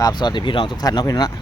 ครับสวัสดีพี่น้องทุกท่านนะพี่น้อง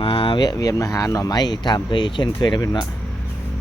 มาเวียเวียนมาหาหน่อไม้อีกตามเคยเช่นเคยนะพี่น้อง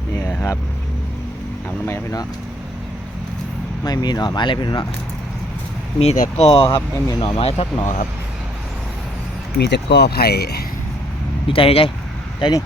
นี่ครับทำหน่อไม้นะพี่น้องไม่มีหน่อไม้เลยพี่น้องมีแต่กอครับไม่มีหน่อไม้สักหน่อครับ มีแต่กอไผ่ดีใจใจใจนี่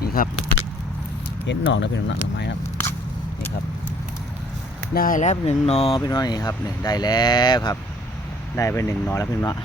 นี่ครับเห็นหน่อนะพี่น้องหน่อไม้ครับ ได้แล้วหนึ่งนอพี่น้องนี่ครับเนี่ยได้แล้วครับ ได้ไปหนึ่งนอแล้วพี่น้องเนาะ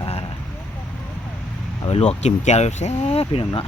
อ่าเอาไปลวกจิ้มแจ่วแซ่บพี่น้องเนาะ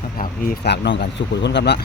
มาฝากพี่ฝากน้องกันสุขุยคนครับเนาะ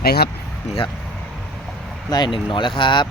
ไปครับนี่ครับ ได้หนึ่งหนอแล้วครับ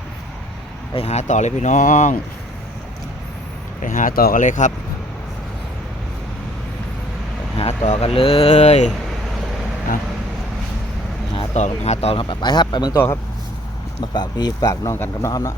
ไปหาต่อเลยพี่น้อง ไปหาต่อกันเลยครับหาต่อกันเลย หาต่อหาต่อครับไปครับ ไปเมืองต่อครับ มาฝากพี่ฝากน้องกันกับน้องครับเนาะ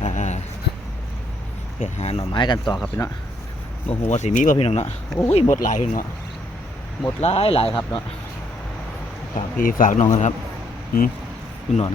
อ่าไปหาหน่อไม้กันต่อครับพี่เนาะโมโหสีมีป่ะพี่น้องเนาะโอ้ยหมดหลายพี่น้องเนาะหมดหลายหลายครับเนาะฝากพี่ฝากน้องกันครับอืมพี่นอน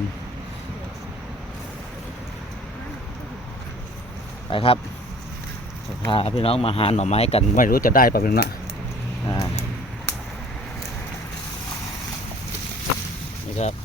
ไปครับพาพี่น้องมาหาหน่อไม้กันไม่รู้จะได้ป่ะพี่น้องเนาะอ่านี่ครับ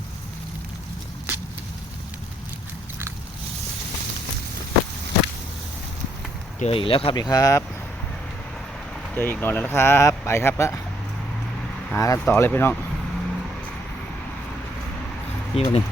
เจออีกแล้วครับนี่ครับ เจออีกหนอนแล้วนะครับ ไปครับละหากันต่อเลยพี่น้องนี่วันนี้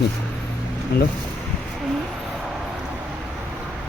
นี่มันดู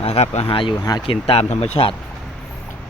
นะครับหาอยู่หากินตามธรรมชาติ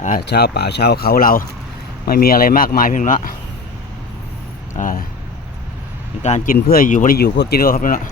อ่าชาวป่าชาวเขาเรา ไม่มีอะไรมากมายเพียงนะอ่าเป็นการกินเพื่ออยู่ไม่ได้อยู่เพื่อกินก็ครับพี่เนาะ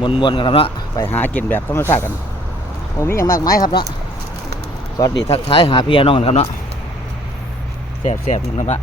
มวนๆกันครับเนาะไปหากินแบบธรรมชาติกันโอ้มีอย่างมากมายครับเนาะ สวัสดีทักทายหาพี่น้องกันครับเนาะแซ่บแซ่บนะครับเนาะ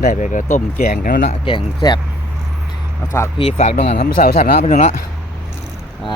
ได้ไปก็ต้มแกงกันเนาะแกงแซ่บมาฝากพี่ฝากน้องกันทำสาวสัตว์เนาะพี่น้องเนาะอ่า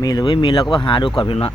มีหรือไม่มีเราก็มาหาดูก่อนพี่น้องเนาะ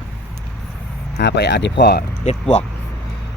หาไปอาจจะพ่อเฮ็ดปวก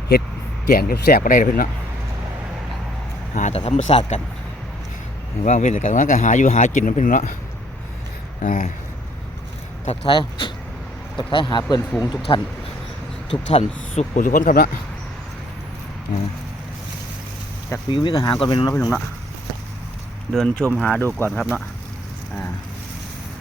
เฮ็ดแกงแซ่บก็ได้พี่น้องเนาะหาแต่ธรรมชาติกันว่างเว้นแต่กันนั้นก็หาอยู่หากินนะพี่น้องเนาะอ่าทักทายทักทายหาเพื่อนฝูงทุกท่าน ทุกท่านสุขทุกคนครับนะจากวิววิกหางก่อนเป็นน้องพี่น้องเนาะเดินชมหาดูก่อนครับเนาะอ่า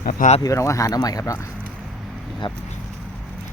มาพาพี่น้องอาหารเอาใหม่ครับเนาะนี่ครับ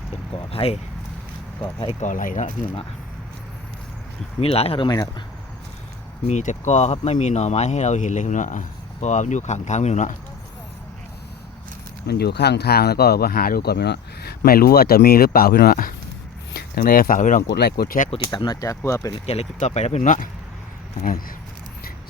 เป็นก่อไผ่ก่อไผ่ก่อไรเนาะพี่น้องเนาะมีหลายครับทำไมเนาะมีแต่กอครับไม่มีหน่อไม้ให้เราเห็นเลยครับเนาะอะเพราะว่ามันอยู่ข้างทางพี่น้องเนาะมันอยู่ข้างทางแล้วก็มาหาดูก่อนพี่น้องไม่รู้ว่าจะมีหรือเปล่าพี่น้อง ทั้งนี้ฝากพี่น้องกดไลค์กดแชร์กดติดตามนะจ๊ะเพื่อเป็นแกนเล็กคลิปต่อไปนะพี่น้อง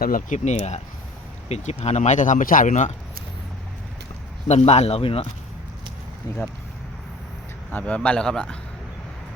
สำหรับคลิปนี้อะเป็นคลิปหาหน่อไม้แต่ธรรมชาติพี่น้องบ้านๆเราพี่น้องนี่ครับหาไปบ้านๆแล้วครับนะ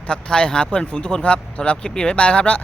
ทักทายหาเพื่อนฝูงทุกคนครับสำหรับคลิปนี้บ๊ายบายครับนะ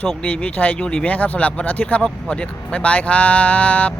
โชคดีมีชัยอยู่ดีมีแห้งครับสำหรับวันอาทิตย์ครับผมสวัสดีบ๊ายบายครับ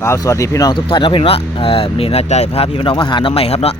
ครับสวัสดีพี่น้องทุกท่านนะพี่น้องเนาะเออนี่นะใจพาพี่น้องมาหาหน่อไม้ครับเนาะ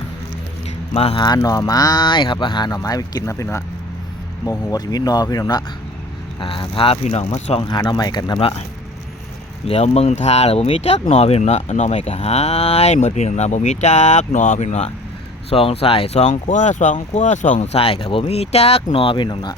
มาหาหน่อไม้ครับมาหาหน่อไม้ไปกินนะพี่น้องเนาะโมโหว่าที่มีหนอพี่น้องเนาะอ่าพาพี่น้องมาส่องหาหน่อไม้กันครับเนาะเดี๋ยวเมืองทาเลยบ่มีจักหน่อพี่น้องเนาะหน่อไม้ก็หายหมดพี่น้องเนาะบ่มีจักหน่อพี่น้องเนาะส่องสายส่ซองขวาส่องขวาส่องใสายก็บ่มีจักหน่อพี่น้องเนาะ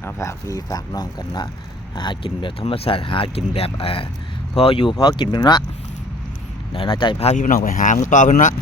เอาฝากพี่ฝากน้องกันเนาะหากินแบบธรรมชาติหากินแบบเอ่อพออยู่พอกินเป็นเนาะเดี๋ยวนาจะพาพี่น้องไปหามึงต่อเพื่อนนะ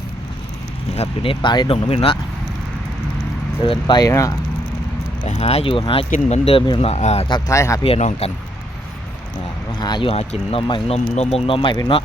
นี่ครับอยู่ในป่าในดงนะพี่น้องนะเดินไปนะไปหาอยู่หากินเหมือนเดิมพี่น้องนะอ่าทักทายหาพี่น้องกันอ่าหาอยู่หากินนมไม้นมนมมงนมไม้พี่น้องนะ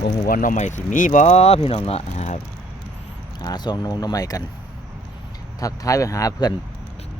บ่ฮู้ว่านมไม้ที่มีบ่พี่น้องเนาะอ่าหาซองนมนมไม้กัน ทักทายไปหาเพื่อน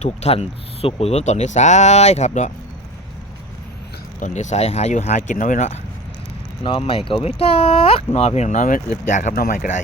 ทุกท่านสุขุยคนตอนนี้สายครับเนาะตอนนี้สายหาอยู่หากินเนาะพี่น้องหน้อใหม่ก็ไม่จักนอนพี่น้องหน้อมันอึดอยากครับน้อใหม่ก็ได้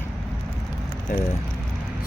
เออ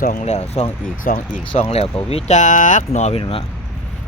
ซองแล้วซองอีกซองอีกซองแล้วก็วิจักหนอพี่น้องนะ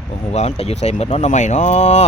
โอ้โหว่ามันแต่อยู่ใส่หมดเนาะหน้อใหม่เนาะ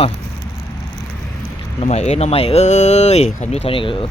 น้อใหม่เอ้ยน้อใหม่เอ้ยคันยุเท่านี้ก็เออ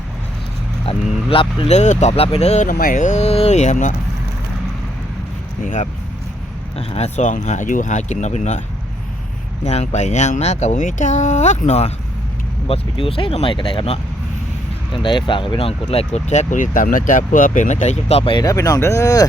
อันรับเด้อตอบรับไปเด้อน้อใหม่เอ้ยครับเนาะนี่ครับหาซองหาอยู่หากินเนาะพี่น้องย่างไปย่างมากับบ่มีจักหนอบอสไปอยู่ใส่น่อไม้ก็ได้ครับเนาะ จังไดฝากให้พี่น้องกดไลค์กดแชร์กดติดตามนะจ๊ะเพื่อเป็นกำลังใจคลิปต่อไปเด้อพี่น้องเด้อ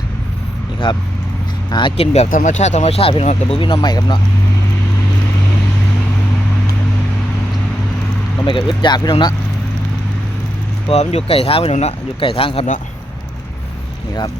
นี่ครับ หากินแบบธรรมชาติธรรมชาติพี่น้องแต่บุวิน้องใหม่ครับเนาะน้องใหม่ก็อึดยากพี่น้องเนาะเพราะมันอยู่ใกล้ทางพี่น้องเนาะอยู่ใกล้ทางครับเนาะนี่ครับ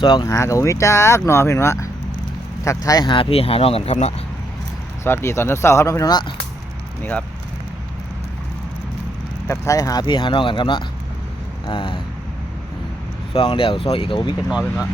ซองหากับบุวิจักหนอพี่น้องเนาะทักทายหาพี่หาน้องกันครับเนาะสวัสดีตอนเช้าครับน้องพี่น้องเนาะนี่ครับ ทักทายหาพี่หาน้องกันครับเนาะอ่าซองเดียวซองอีกกับวิจักหนอพี่น้องเนาะ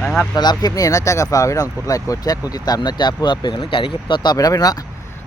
นะครับสำหรับคลิปนี้นะจ๊ะก็ฝากพี่น้องกดไลค์กดแชร์กดติดตามนะจ๊ะเพื่อเป็นกำลังใจในคลิปต่อๆไปแล้วพี่น้อง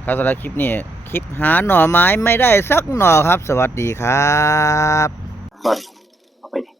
ครับสำหรับคลิปนี้คลิปหาหน่อไม้ไม่ได้สักหน่อครับ สวัสดีครับสวัสดีเอาไปดิ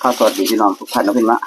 ข้าวสวัสดีพี่น้องทุกท่านนะพี่น้อง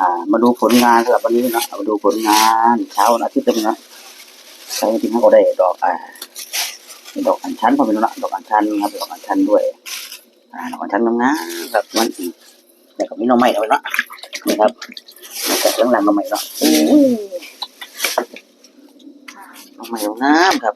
อ่ามาดูผลงานสำหรับวันนี้นะมาดูผลงานเช้าวันอาทิตย์นะพี่น้องใช้จริงเขาก็ได้ดอกอ่า ดอกอัญชันพอพี่น้องดอกอัญชันครับดอกอัญชันด้วยอ่าดอกอัญชันงามๆแบบมันอีกแล้วก็มีน่อไม้นะพี่น้องนี่ครับจากเรื่องราวมาใหม่เนาะมาใหม่เอาน้ำครับ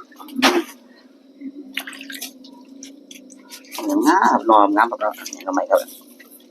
เอาน้ำนอมน้ำแบบเนาะนี่ทำไมครับ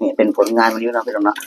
นี่เป็นผลงานวันนี้เนาพี่น้องนะ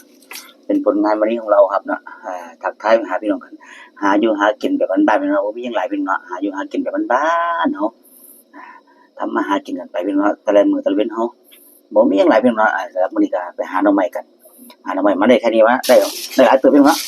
เป็นผลงานวันนี้ของเราครับเนาะอ่าทักท้ายมาหาพี่น้องกัน หาอยู่หากินแบบบ้านๆพี่น้องว่าพี่ยังหลายพี่น้องเนาะหาอยู่หากินแบบบ้านๆเนาะ ทำมาหากินกันไปพี่น้องเนาะตะเลมือตะเลเว้นเฮาบ่มีหยังหลายพี่น้องเนาะอ่าแล้วมื้อนี้ก็ไปหาหน่อไม้กันหาหน่อไม้มาได้แค่นี้วะได้ได้หลายตัวพี่น้องเนาะ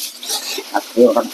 ครับเทหมดครับ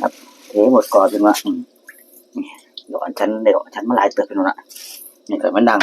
ครับเทหมดก่อนเป็นว่าอืมนี่เดี๋ยวอันชั้นเดี๋ยวอันชั้นมาหลายเติบเป็นว่าละนี่เกิดมันดัง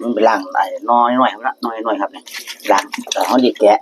มันเป็นล่างไอ้น้อยหน่อยครับนะน้อยหน่อยครับเนี่ยล่างแต่เขาดีแกะ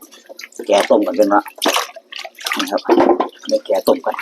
แกะต้มกันเป็นว่านี่ครับได้แกะต้มกัน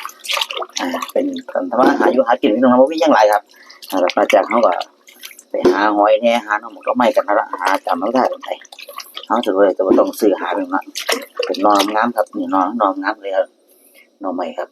อ่าเป็นธรรมะหาอยู่หากินพี่น้องเราไม่ยังไรครับ อ่าแล้วก็จากเขาก็ไปหาหอยแน่หาหน่อหมกก็ไม่กันนั่นละหาจำไม่ได้เป็นไงเขาถือว่าจะต้องซื้อหาเป็นว่าเป็นนอนงามครับนี่นอนนอนงามเลยครับนอนใหม่ครับ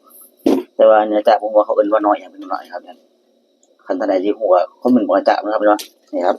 แต่ว่าเนื้อจ่าผมว่าเขาเอิ้นว่าน้อยอย่างเป็นน้อยครับเนี่ยคันตะไดที่หัวเขาเหมือนบ่จ่านะครับพี่น้องนี่ครับ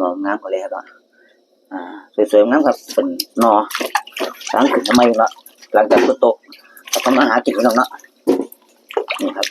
นอนงามกว่าเลยครับอ่าสวยๆงามครับเป็นนอล้างขึ้นทำไมเนาะหลังจากฝนตกก็ทำอาหารกินพี่น้องเนาะนี่ครับ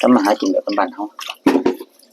ทำอาหากินแบบบ้านๆเขา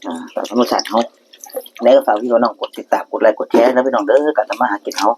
อ่าแบบธรรมชาติเขาแล้วก็ฝากพี่น้องกดติดตามกดไลค์กดแชร์นะพี่น้องเด้อกับทำอาหากินเขา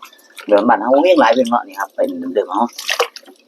เดี๋ยวบ้านเฮาเลี้ยงหลายเป็นเนาะนี่ครับเป็นเดิมๆเฮา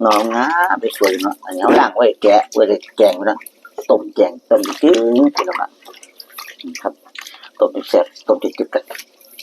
นาะงาไปสวยเนาะอันนี้เฮาล้างไว้แกะไว้ยแกงไว้นะต้มแกงต้มจืดๆพี่น้องอะครับต้มแซ่บต้มจืดกัน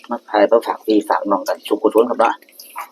มาพายไปฝากพี่ฝากน้องกันสุขกุศลครับเนาะ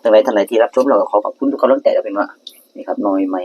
ทั้งหลายท่านใดที่รับชมเราก็ขอขอบคุณทุกกำลังใจแล้วเป็นว่านี่ครับน้อยใหม่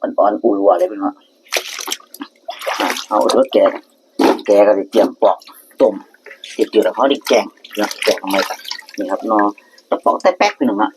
อ่อนๆอูรัวเลยเป็นว่าะ เอาเด้อแกงแกก็สิเตรียมปอกต้มเจืดๆแล้วเขาได้แกงนะแกงทำไมกันนี่ครับเนาะกระปองแต่แป๊กไปหนึ่งอะ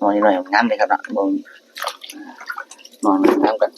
นอนหน่อยงามเลยครับนะนอนนอนงามกัน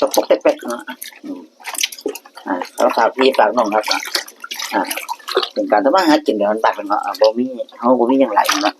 กระปองแต่แป๊กนะอ่าแล้วฝากพี่ฝากน้องครับอ่าเป็นการทำมาหากินเดี๋ยวมันตักเป็นเนาะอ่าบ่มีเฮาบ่มีหยังหลายเนาะ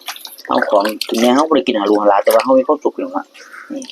เฮาของกินแน่เฮาบ่ได้กินหาลูหาหลาแต่ว่าเฮามีความสุขอยู่เนาะนี่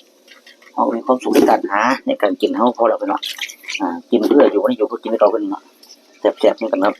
เฮามีความสุขในการหาในการกินเฮาพอแล้วไปเนาะอ่า กินเพื่ออยู่วันนี้อยู่เพื่อกินให้เราเป็นเนาะแสบๆนี่กันครับ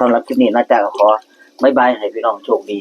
สำหรับคลิปนี้น่าจะขอบายบายให้พี่น้องโชคดี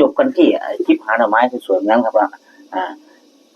จบกันที่คลิปหาหน่อไม้สวยๆงั้นครับว่าอ่า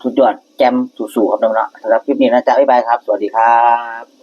สุดยอดแจมสู่ๆครับน้องๆสำหรับคลิปนี้นะจ๊ะบายบายครับ สวัสดีครับ